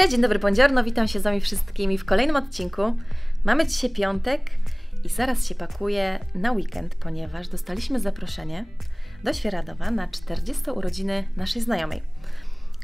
Cześć, dzień dobry, buongiorno, witam się z Wami wszystkimi w kolejnym odcinku. Mamy dzisiaj piątek i zaraz się pakuję na weekend, ponieważ dostaliśmy zaproszenie do Świeradowa na 40 urodziny naszej znajomej.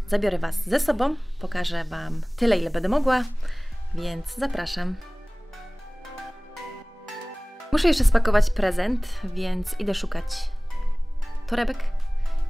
Zabiorę Was ze sobą, pokażę Wam tyle, ile będę mogła, więc zapraszam. Muszę jeszcze spakować prezent, więc idę szukać torebek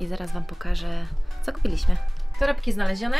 i zaraz Wam pokażę, co kupiliśmy. Torebki znalezione.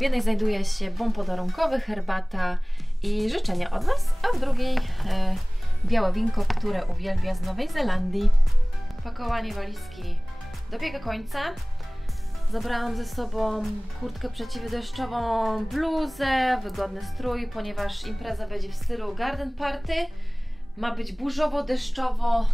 W jednej znajduje się bon podarunkowy, herbata i życzenia od Was, a w drugiej e, białe winko, które uwielbia z Nowej Zelandii. Pakowanie walizki dobiega końca. Zabrałam ze sobą kurtkę przeciwdeszczową, bluzę, wygodny strój, ponieważ impreza będzie w stylu garden party. Ma być burzowo, deszczowo.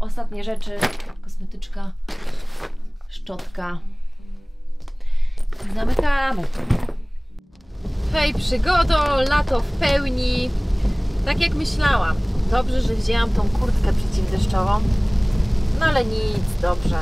Ostatnie rzeczy, kosmetyczka, szczotka. Zamykamy. Hej przygodo, lato w pełni. Tak jak myślałam. Dobrze, że wzięłam tą kurtkę przeciwdeszczową. No ale nic, dobrze.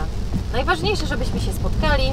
Najważniejsze, żebyśmy się spotkali.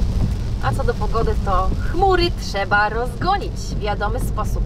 A co do pogody, to chmury trzeba rozgonić w wiadomy sposób.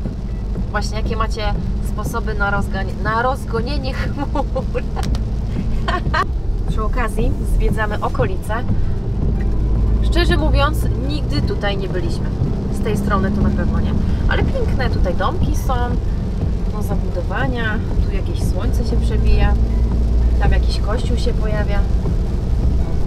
Właśnie jakie macie sposoby na, na rozgonienie chmur. Przy okazji zwiedzamy okolice. Szczerze mówiąc, nigdy tutaj nie byliśmy. Z tej strony to na pewno nie. Ale piękne tutaj domki są, no zabudowania, tu jakieś słońce się przebija, tam jakiś kościół się pojawia.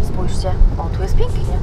Spójrzcie, o tu jest pięknie.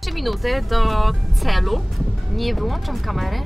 Trzy minuty do celu. Nie wyłączam kamery,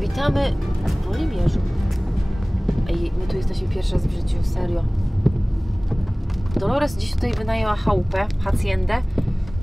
witamy w Wolimierzu. Ej, my tu jesteśmy pierwszy raz w życiu, serio. Dolores dziś tutaj wynajęła chałupę, haciendę,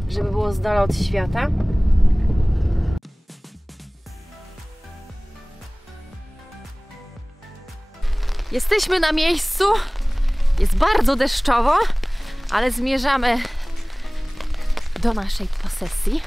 żeby było z dala od świata. Jesteśmy na miejscu. Jest bardzo deszczowo, ale zmierzamy do naszej posesji.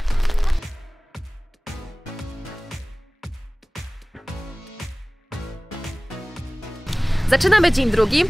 Zaczynamy dzień drugi.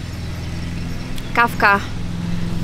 Kawka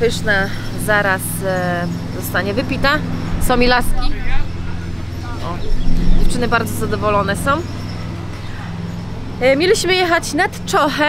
pyszna zaraz e, zostanie wypita. Są mi laski. O, dziewczyny bardzo zadowolone są. E, mieliśmy jechać nad Czochę,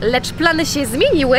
lecz plany się zmieniły.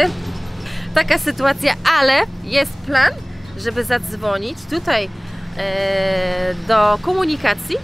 Taka sytuacja, ale jest plan, żeby zadzwonić tutaj e, do komunikacji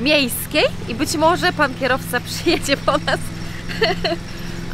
miejskiej i być może pan kierowca przyjedzie po nas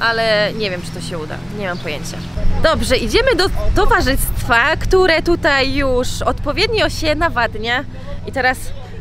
ale nie wiem, czy to się uda. Nie mam pojęcia. Dobrze, idziemy do towarzystwa, które tutaj już odpowiednio się nawadnia. I teraz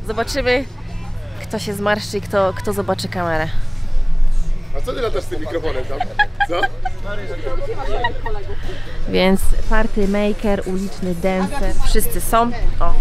zobaczymy, kto się zmarszczy i kto, kto zobaczy kamerę. A co ty latasz z tym mikrofonem tam? Co? Więc party maker, uliczny dancer, wszyscy są. O.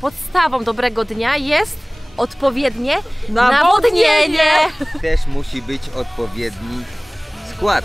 Podstawą dobrego dnia jest odpowiednie nawodnienie. Też musi być odpowiedni skład.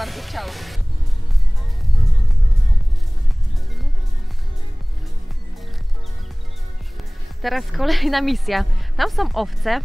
Teraz kolejna misja. Tam są owce.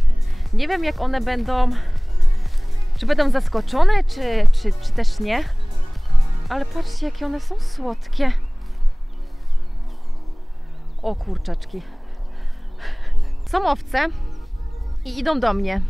Nie wiem jak one będą, czy będą zaskoczone, czy, czy, czy też nie. Ale patrzcie jakie one są słodkie. O kurczaczki. Są owce i idą do mnie.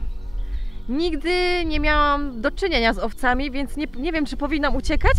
Nigdy nie miałam do czynienia z owcami, więc nie, nie wiem, czy powinnam uciekać.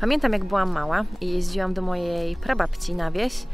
Pamiętam, jak byłam mała i jeździłam do mojej prababci na wieś.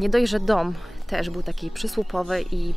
Nie dość, że dom też był taki przysłupowy i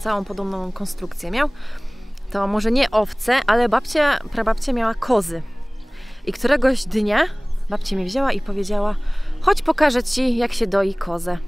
całą podobną konstrukcję miał, to może nie owce, ale babcia, prababcia miała kozy. I któregoś dnia babcia mnie wzięła i powiedziała: Chodź, pokażę ci, jak się doi kozę.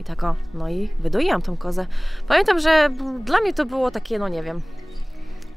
I tak o, no i wydoiłam tą kozę. Pamiętam, że dla mnie to było takie, no nie wiem,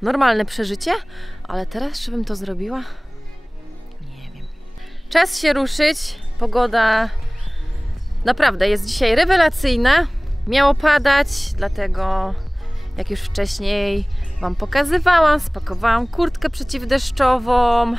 normalne przeżycie, ale teraz, czy bym to zrobiła? Nie wiem. Czas się ruszyć. Pogoda naprawdę jest dzisiaj rewelacyjna. Miało padać, dlatego jak już wcześniej Wam pokazywałam, spakowałam kurtkę przeciwdeszczową,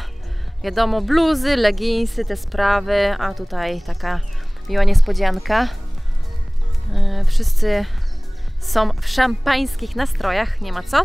wiadomo, bluzy, leginsy, te sprawy, a tutaj taka miła niespodzianka. E, Wszyscy są w szampańskich nastrojach, nie ma co.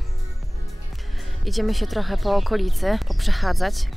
Idziemy się trochę po okolicy, poprzechadzać.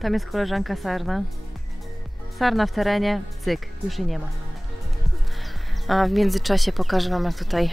Tam jest koleżanka Sarna. Sarna w terenie, cyk, już jej nie ma. A w międzyczasie pokażę Wam, jak tutaj,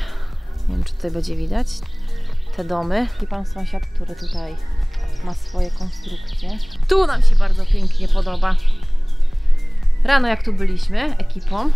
nie wiem czy tutaj będzie widać, te domy. I pan sąsiad, który tutaj ma swoje konstrukcje. Tu nam się bardzo pięknie podoba. Rano jak tu byliśmy ekipą,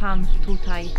pan tutaj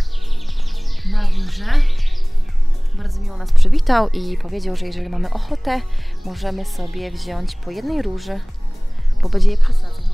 na górze bardzo miło nas przywitał i powiedział, że jeżeli mamy ochotę, możemy sobie wziąć po jednej róży, bo będzie je przesadzał.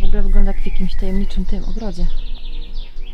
W ogóle wygląda jak w jakimś tajemniczym tym ogrodzie.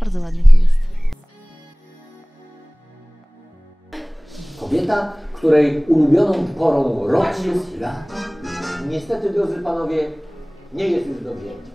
Bardzo ładnie tu jest. Kobieta, której ulubioną porą roku jest lato. Niestety, drodzy panowie, nie jest już do wzięcia.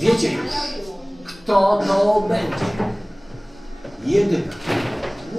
Wiecie już, kto to będzie. Jedyna,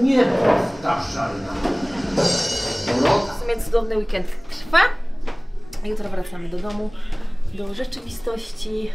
niepowtarzalna. Dorota. W sumie cudowny weekend trwa. Jutro wracamy do domu, do rzeczywistości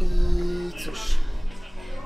i cóż.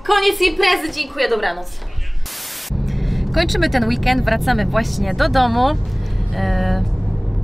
Koniec imprezy, dziękuję, dobranoc. Kończymy ten weekend, wracamy właśnie do domu. E,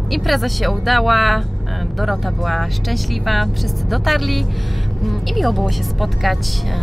impreza się udała, e, Dorota była szczęśliwa, wszyscy dotarli mm, i miło było się spotkać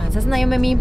e, ze znajomymi.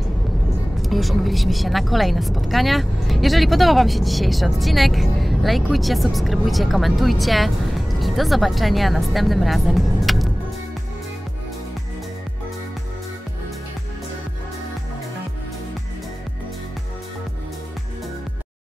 Już umówiliśmy się na kolejne spotkania. Jeżeli podobał Wam się dzisiejszy odcinek, lajkujcie, subskrybujcie, komentujcie i do zobaczenia następnym razem.